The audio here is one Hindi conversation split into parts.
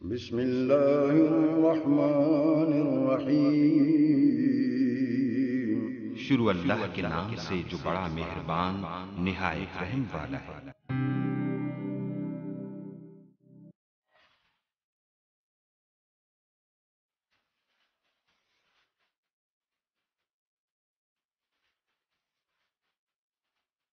बिस्मिल्लाहिर्रहमानिर्रहीम। शुरू अल्लाह के नाम से जो बड़ा मेहरबान निहायत रहम वाला है।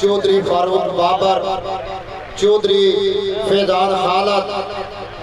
चौधरी फारूक बाबर, चौधरी फैजान खालद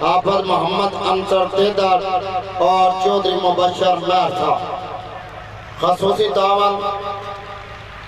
हाफज मोहम्मद अंसर तेदर और चौधरी मुबशर महर था खसूसी दावन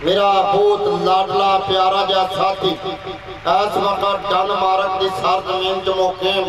मेरा बहुत लाडला प्यारा जा साथी इस वक्त डन मारक की सरजमीन च मुकीम,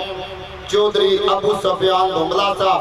चौधरी अबू सफियान धुमला सा,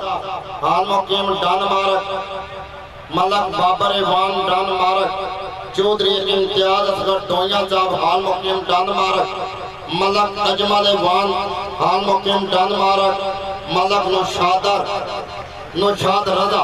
हाल मुकीम मारक, मलक बाबर वान डन मारक चौधरी इम्तियाज़ असगर डोया साहब, हाल मुकीम डन मारक मलक अजमल वान, हाल मुकीम डन मारक मलक नौशादर, नौशाद रजा,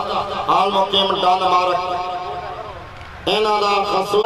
हाल मुकीम डन मारक इन्हों का खसूस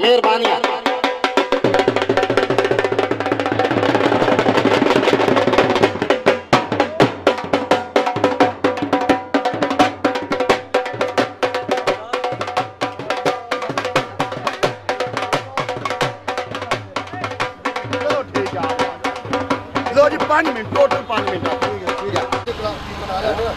मेहरबानी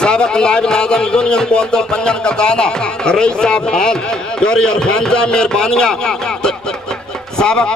सबक लाइव नाजम यूनियन कौंसल पंजन का दाना रईस साहब हाल इरफान साहब मेहरबानियाँ। सबक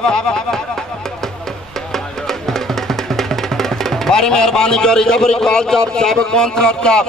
बड़ी मेहरबानी चौरी जबर इकबाल साहब सबक कौंसलर साहब।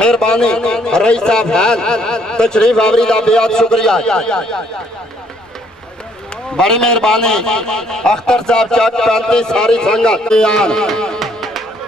मेहरबानी। रईस साहब हाल तशरीफ़ आवरी का बेहद शुक्रिया। बड़ी मेहरबानी। अख्तर साहब प्रांति सारी संगत।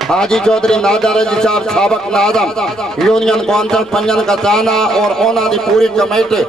हाजी चौधरी नादर अली साहब, सबक नादम यूनियन कौंसल पंजन खजाना और उन्होंने पूरी कमेटी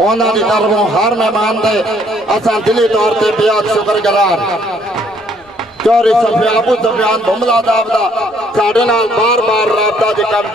उन्होंने तरफों हर मेहमान दे, असा दिली तौर पर बेहद शुक्रगुजार। चौरी सफियाबू सफियान, बुमला साहब का साढ़े बार बार रबता जे कम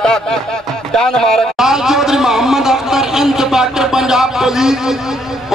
डन मारक लाल चौधरी मोहम्मद अख्तर इंस्पेक्टर पंजाब पुलिस,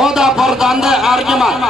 ओदा फरजंद अर्जमान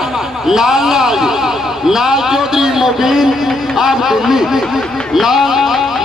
नाल नाल नाल चौधरी मुबीन आप दिल्ली नाल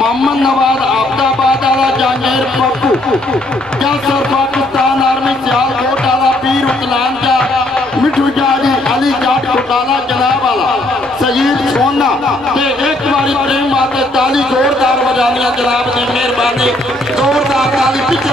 मोहम्मद नवाज़ अब्दाबाद वाला जहांगीर पप्पू। जसर पाकिस्तान आर्मी सियालकोट वाला पीर उतलान का मिठू जारी अली जाट घोटाला जनाब वाला सईद सोना ते एक बारी प्रेम आते ताली जोरदार बजानिया जनाब ने मेहरबानी। Ali Pit.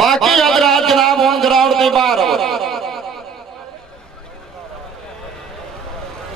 बाकी हजरात जनाब हूँ ग्राउंड के बाहर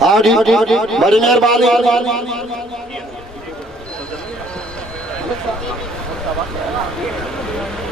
आओ जी बड़ी मेहरबानी।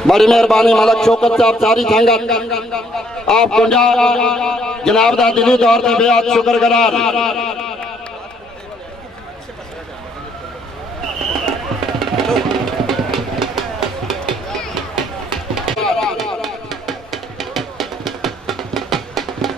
बड़ी मेहरबानी मलक शौकत साहब सारी संगत आप कुंजा जनाब का दिली तौर पर बेहद शुक्रगुजार।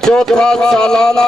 चौथा सालाना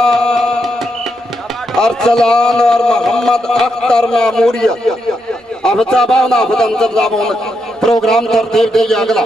अरसलान और मोहम्मद अख्तर मामूरिया अब साबान अफदन साबान प्रोग्राम तरतीब दे अगला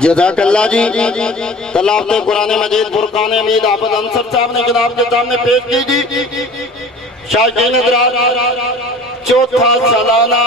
जी तलावत कुरान मजीद अमीद अंसर साहब ने के सामने पेश की चौथा सालाना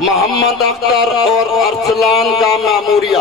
मोहम्मद अख्तर और अरसलान का मामूरिया।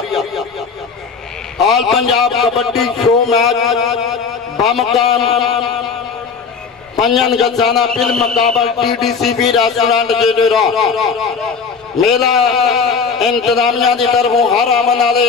All Punjab kabaddi show match बमकान पंजन गजाना फ़िल्म मुकाबल टीडीसीबी रेस्टोरेंट जेडेरा मेला इंतजामिया की तरफों हर अमन आले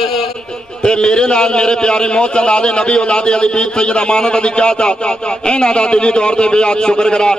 ते मेरे नाल मेरे प्यारे मोहसन आले नबी औलादे अली पीर सैयद अमानत अली क्या था दा दिली तौर ते बेहद शुक्रगुजार।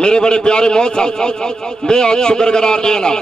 मेरे बड़े प्यारे मोहसन बेहद शुक्रगुजार जी ना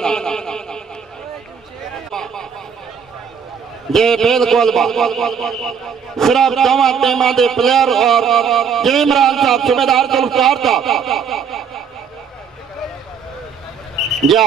ये बिल्कुल सिर्फ़ दोवां टीमां दे प्लेयर और जे इमरान साहब सूबेदार जुल्फकार था। जा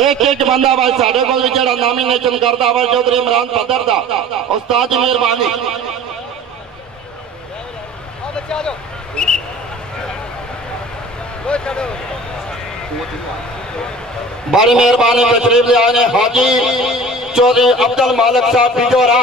एक एक बंदा भाई साढ़े को जरा नॉमिनेशन करता वा चौधरी इमरान पदर दा। उस्ताद जी मेहरबानी। बड़ी मेहरबानी तशरीफ़ ले आए हाजी चौधरी अब्दुल मालिक साहब बिजोरा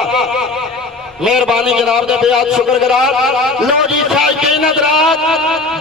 मेहरबानी जनाब ने बेहद शुक्रगुजार। लो जी शाह के नजरात।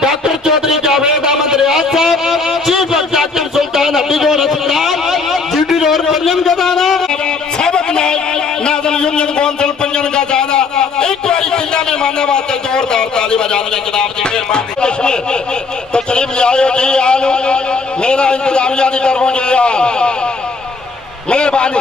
डॉक्टर चौधरी जावेद अहमद रियाज साहब, चीफ ऑफ़ डॉक्टर सुल्तान हबीबो रसूलान जीडी रोड सबक नायक नाजम यूनियन काउंसिल जिला वास्ते जोरदार ताली बजाने जनाब की मेहरबानी। तशरीफ़ ले आयो जी, आलो। मेरा इंतजामिया की तरफों जी आल मेहरबानी।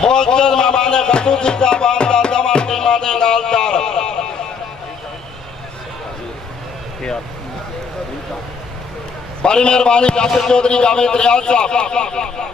मोहतरम मेहमान खसूसी साहबान दा, दमा टीमा दे नाल चार बड़ी मेहरबानी डॉक्टर चौधरी जावेद रियाज साहब।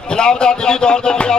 जनाब का दिली तौर रफी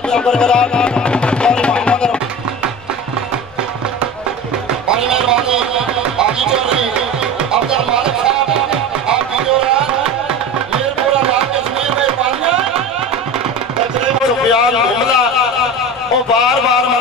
बड़ी मेहरबानी हाजी चौधरी, अब्दुल मालिक साहब, आप वीडियो मीरपुरा राज कश्मीर में पानिया तकरीब सुफियान हमला वो बार बार मैं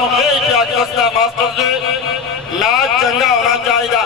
चंगा होना चाहिए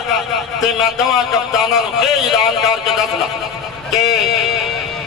मैं दवा कप्ताना ये ऐलान करके दसना कि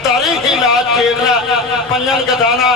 तारीखी मैच खेलना पंजन गदाना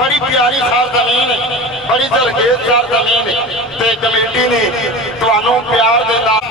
बड़ी प्यारी सार जमीन है बड़ी दरखेज सार जमीन है ते कमेटी ने ਤੁਹਾਨੂੰ ਪਿਆਰ ਦੇ ਨਾਲ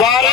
ਵਾਰੇ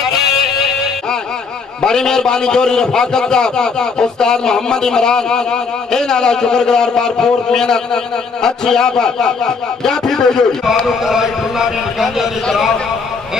बड़ी मेहरबानी जोरी रफाकत का उस्ताद मोहम्मद इमरान ए नाला शुक्रगुजार भरपूर मेहनत अच्छी आप जाफी भेजो बाबू कराई टूर्नामेंट गंजे दी कराओ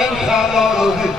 इंशाअल्लाह रोजी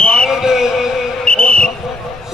वारद उस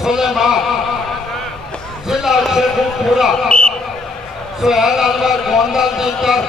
सुलेमान जिला शेखुपुरा सुहेल अनवर गोंडल जीकर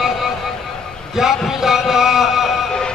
जाफी दादा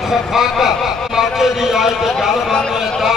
सफाका माके दी आई तो के गल बन लेता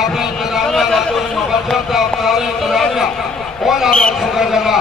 अपने इंतजामिया का कोई मुबशर था अपने इंतजामिया उन्होंने शुक्र करना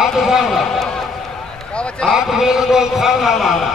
आप आप मेरे को खाना लाना।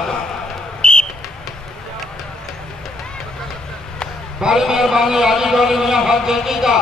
बारे में बांगे आदमी बारे में यहाँ भाग जाने का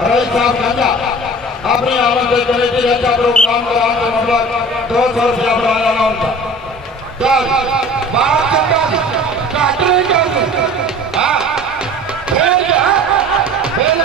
राइट साफ नज़ा आपने आमंत्रित करने के लिए जब लोग काम कराते हैं मतलब दो सौ से आप लोग आना चल बात करते हैं काटने का हाँ फेल फेल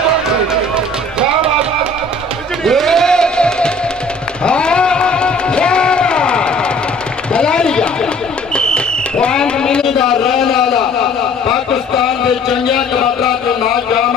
पाकिस्तान के चंगिया कबूतरा के नाकाम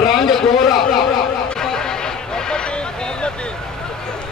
रंग गोरा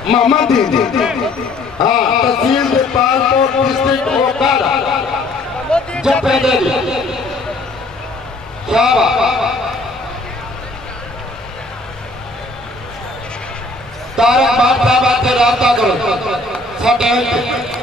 मोहम्मद हाँ तहसील के पासपोर्ट डिस्ट्रिक्ट ओकारा जपेदरी शाबाश तारक बादशाह से रबता करो ਸਾਡੇ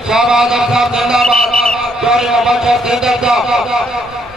ਸ਼ਾਬਾਦ ਸਾਹਿਬ ਜਿੰਦਾਬਾਦ ਜੋਰੀ ਮੁਬਸ਼ਰ ਸਿੰਦਰ ਸਾਹਿਬ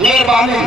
मेहरबानी।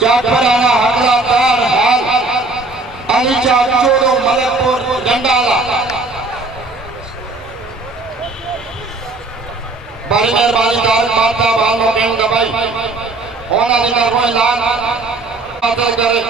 जाफराना हमलादार हाल अलीजा चोड़ो मलकपुर डंडाला भारी मेहरबानी दाल माता बाल मोकिन दबाई होना लेकर वो ऐलान आदर करे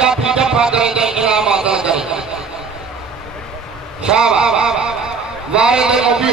या फिर दफ़ा करे तो इनाम आदर करे। शाबाश। वारे दे मुबी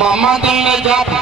मोहम्मद ने जाफी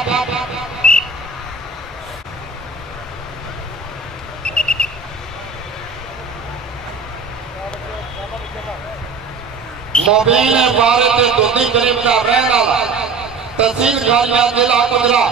मोबीन वारिद ते दुधी करीब का रहने वाला, तहसील खालिया जिला कुदरा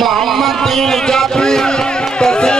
मोहम्मद दीन जाफी तहसील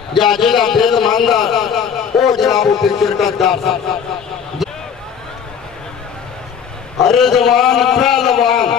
या जेड़ा दिल मंगदा वो जनाब उसकी शिरकत कर सकदा रिजवान पहलवान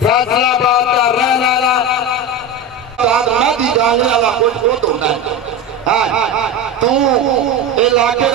फैसलाबाद का रहने वाला का के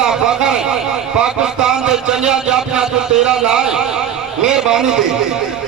मेहरबानी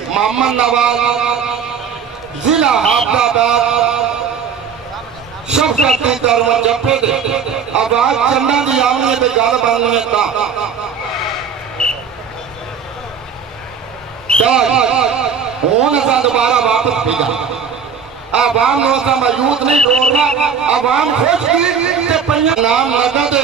मोहम्मद नवाज़ जिला हाफाबाद शफकती तरव जप्पे दे अब आज चंदा की आमने पे गल बन में ता हूँ असा दोबारा वापस भेजा आवाम यूथ नहीं डोरना आवाम खुश की ते पइयाँ नाम नगद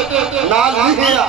नाल लिखिया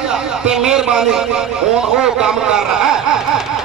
ते मेहरबानी हुन ओ काम कर रहा है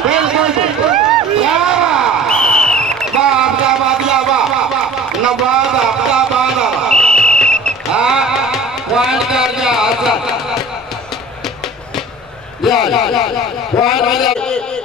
बिल्कुल वाह आपका वादिया वाह नवाज़ आपका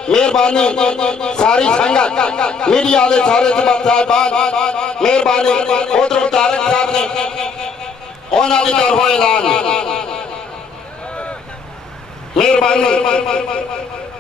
मेहरबानी। सारी संगत, मीडिया वाले सारे साहबान, मेहरबानी। उधर तारक साहब ने उन्होंने तरफों ऐलान। मेहरबानी।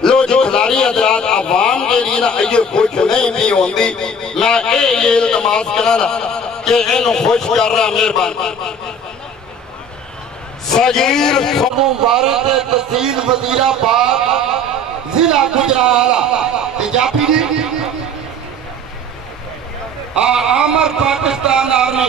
लो जो खिलाड़ी हजरात आवाम जेड़ी ना खुश नहीं भी होंदी, मैं ये इल्तमास करा कि खुश कर रहा मेहरबानी। सगीर मुबारक तहसील वजीराबाद, जिला गुजराला पंजाबी जी। आमर पाकिस्तान आर्मी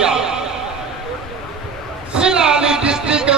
सिलाली डिस्ट्रिक्ट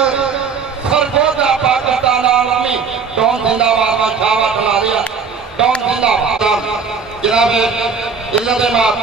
सरगोदा पाकिस्तान आर्मी। कौन जिंदाबाद में छावा लिया कौन जिंदाबाद। जनाब मात,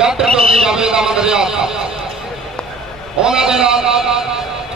डॉक्टर चौधरी जावेद अहमद रियाज उन्होंने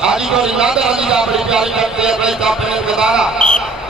हाजी को नादर अली का बड़ी प्यारी करते हैं बड़ी काफी गदारा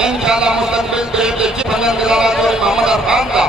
इंशाल्लाह मुस्तकबिल देव के जी बनन दिलाना तो मोहम्मद अरफान का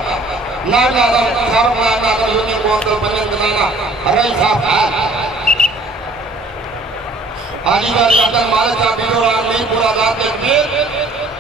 नाम आदम साहब नाम आदम यूनियन कौंसिल बनन दिलाना रई साहब है आजीदारी अब्दुल मालिक साहब बिजोर आमीर पूरा रात के मीर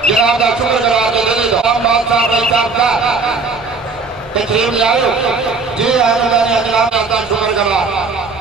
जनाब का शुक्र करा के दे दो हम बात साहब रई साहब का तकरीब ले आयो जी आजीदारी जनाब का शुक्र करा क्या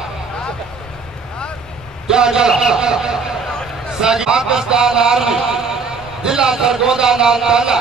क्या सगी पाकिस्तान आर्मी, जिला सरगोदा नाल ताला।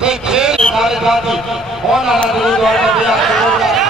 ते खेल सारे साथी, कौन आना ज़रूर में दिया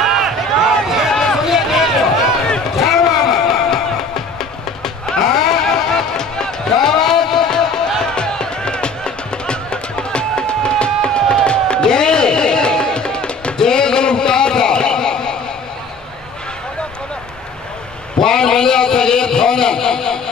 सगीर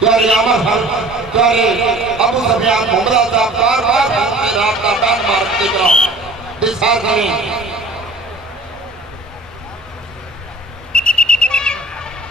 प्यारे अमर हर प्यारे अबू सफियान मुमरा साहब बार बार भारतीय रात का टांग मारते करो दिशा करें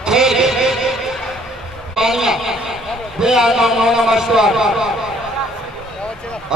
ठीक पानिया वे आना मौना मशवर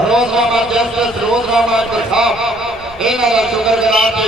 रोजनामा जस्टिस रोजनामा इंतखाब इन अला शुक्र करा के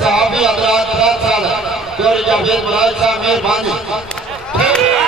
सहाबी हजरात साल चोरी जावेद मुराद साहब मेहरबानी अवाम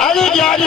अली अली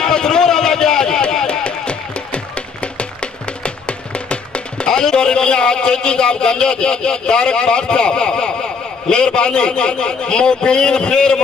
मुबीन फिर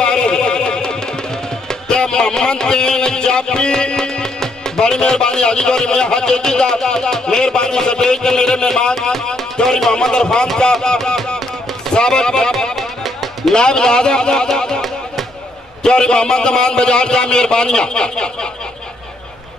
ते मोहम्मद तीन जापी बड़ी मेहरबानी हाजी दौरी में यहाँ चेची दाम मेहरबानी से मेरे मेहमान। दौरी मोहम्मद अरफान साहब साबक नायब दादा दौरी मोहम्मद जमान बाज़ार साहब मेहरबानियाँ।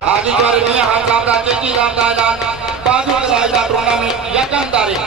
हाजी दौरी में यहाँ साहब चेची दाम का ऐलान बाजू के साइड टूर्नामेंट यकम तारीख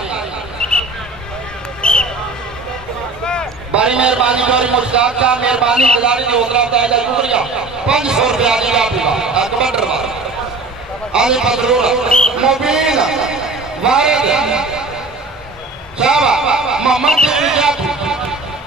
बड़ी मेहरबानी गौरी मुश्ताक साहब मेहरबानी। गुजारी ने उतरा ताज़ा शुक्रिया पाँच सौ रुपया दी आपका अकबर दरबार आली पत्रोल मुबीन वारिद। शाबा मोहम्मद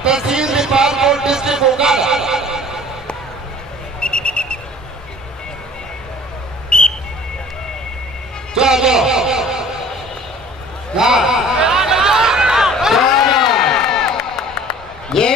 तहसील रिपालकोट डिस्ट्रिक्ट बोकारो चलो। हाँ। ये।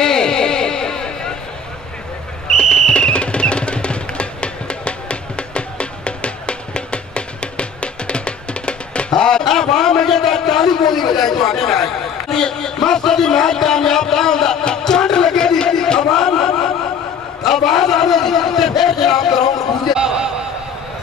हाँ अब वहाँ मुझे तो ताली बोली बजाई तो आने में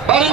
भई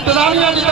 महिरबानीज़ाम जी त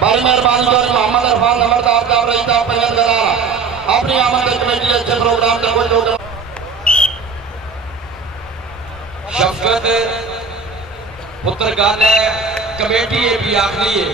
भाई महिरबानी। मोहमद अरफान ख़बरदार पहिरें अपनी आमद कमेटी अच्छे प्रोग्राम तक कोई लोग शफकत पुत्र है, कमेटी भी आखरी है।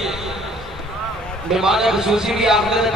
मेहमान खसूसी भी आखते ने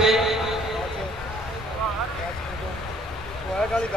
जी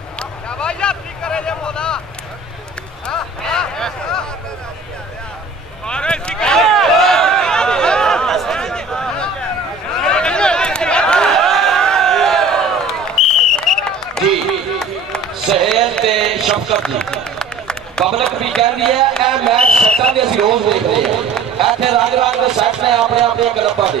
ਪਬਲਿਕ ਵੀ ਕਹਿੰਦੀ ਹੈ ਇਹ ਮੈਚ ਸੱਟਾਂ ਦੇ ਅਸੀਂ ਰੋਜ਼ ਦੇਖਦੇ ਹਾਂ ਇੱਥੇ ਰੰਗ ਰੰਗ ਦੇ ਸੈੱਟ ਨੇ ਆਪਣੇ ਆਪਣੇ ਕਲੱਬਾਂ ਦੇ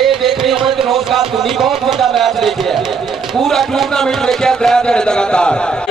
ਇਹ ਦੇਖਣੀ ਉਮਰ ਤੇ ਰੋਜ਼ਗਾਰ ਦੁਨੀ ਬਹੁਤ ਵੱਡਾ ਮੈਚ ਦੇਖਿਆ ਪੂਰਾ ਟੂਰਨਾਮੈਂਟ ਦੇਖਿਆ ਤਰੇ ਦਿਹਾੜੇ ਲਗਾਤਾਰ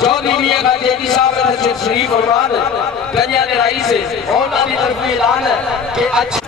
ਚੌਧਰੀ ਮੀਆਂ ਦਾ ਜੇਡੀ ਸਾਹਿਬ ਨੇ ਸ਼ਰੀਫ ਫਰਮਾਨ ਗੰਜਿਆਂ ਦੇ ਰਾਈਸ ਉਹਨਾਂ ਦੀ ਤਰਫ ਐਲਾਨ ਕਿ ਅੱਜ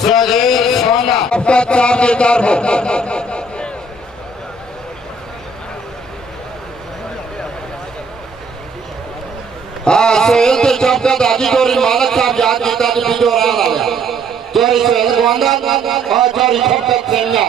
सगीर सोना अपना चार देदार हो सोहेल ते चौका दादी गोरी मालक साहब याद किया कि बिजो रान आ गया सोहेल गवांदा और चोरी शफकत सिंगा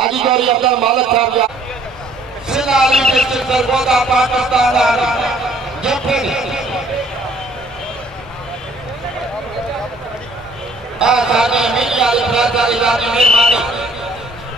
आजी गोरी अब्दुल मालक साहब याद सिनाली डिस्ट्रिक्ट सरगोदा पाकिस्तान आ रहा जब आसानी मीडिया रिफ्रेश वाली जाती मेहरबानी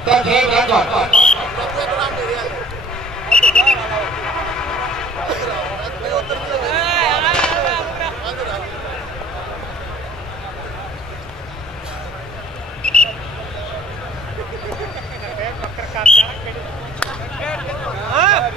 तो ठीक है तो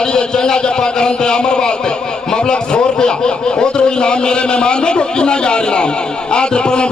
खिलाड़ी दे चंगा जप्पा करन ते अमरवाल ते मबलक 100 रुपया उधर इनाम मेरे मेहमान में को कितना जा इनाम। आज रुपये में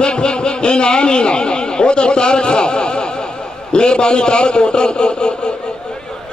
इनाम ही ना उधर तारक साहब मेहरबानी तारक होटल।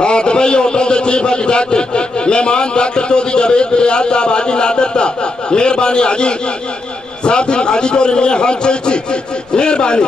हाँ दुबई होटल के चीफ एग्जेक्टिव मेहमान डॉक्टर चौधरी जवेद रियाज साहब हाजी नादर था मेहरबानी हाजी। साहब हाजी रिमिया हाल चलची मेहरबानी।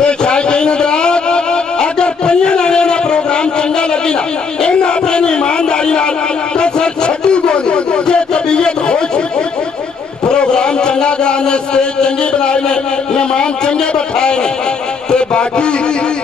ਤੇ ਸ਼ਾਇਦ ਕਹੀਂ ਨਜ਼ਰਾਤ ਅਗਰ ਪਈਆਂ ਨਾਲੇ ਦਾ ਪ੍ਰੋਗਰਾਮ ਚੰਗਾ ਲੱਗੀ ਨਾ ਇਹਨਾਂ ਆਪਣੀ ਇਮਾਨਦਾਰੀ ਨਾਲ ਤੇ ਸਰ ਛੱਡੀ ਗੋਲੀ ਜੇ ਤਬੀਅਤ ਖੁਸ਼ प्रोग्राम चंगा कराने स्टेज चंगी बनाए ने मेहमान चंगे बैठाए ने ते बाकी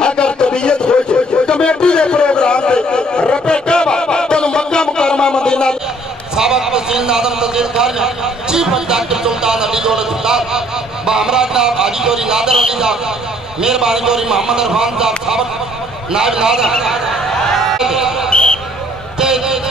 अगर तबीयत खुश कमेटी के प्रोग्राम से रपे कहवा तन मक्का मुकरमा मदीना साबक वसीन आदम तजीर खान चीफ डॉक्टर सुल्तान अली ज़ोर सुल्तान बामरा साहब हाजी जोरी नादर अली साहब, मेहरबानी जोरी मोहम्मद अरफान साहब साबक नायब नादर।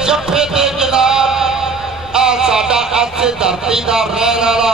जफे के जनाब साडा ऐसे धरती का रहने वाला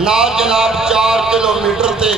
ना जनाब, चार किलोमीटर से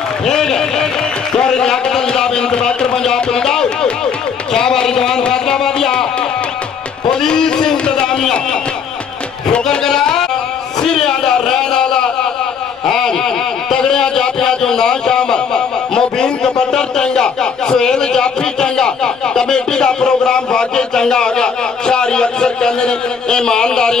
कबड्डर चंगा, सुहेल जाफी चंगा, कमेटी का प्रोग्राम वाकई चंगा आ गया। शारी अक्सर कहते हैं ईमानदारी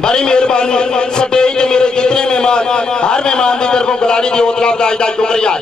बड़ी मेहरबानी स्टेज के मेरे जितने मेहमान, हर मेहमान की तरफों गलाड़ी की हौसला अफजाई का शुक्रिया।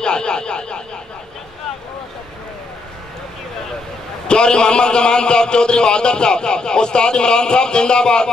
जौहरी मोहम्मद जमान साहब, चौधरी बहादुर साहब, उस्ताद इमरान साहब जिंदाबाद।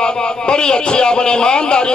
बड़ी अच्छी आपने ईमानदारी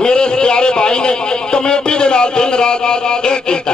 मेरे प्यारे भाई ने कमेटी के नाल दिन रात एक किया।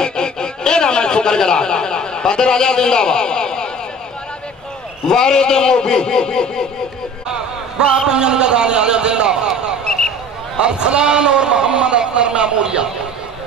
यह मैं शुक्र करा हाँ। भद्र राजा जिंदाबाद। वारे दे मोबी बाप जिंदाबाद। अब सलाम और मोहम्मद अख्तर महमूरिया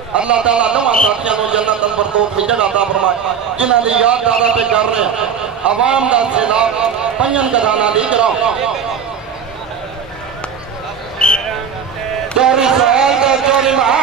अल्लाह ताला नवा साथियों को जन्नत अंबर तो जगह अदा फरमाए। जिन्हें याद दादा पे कर रहे आवाम का सैलाब पंजन का दी कराओ चोरी सहेल ते चोरी महा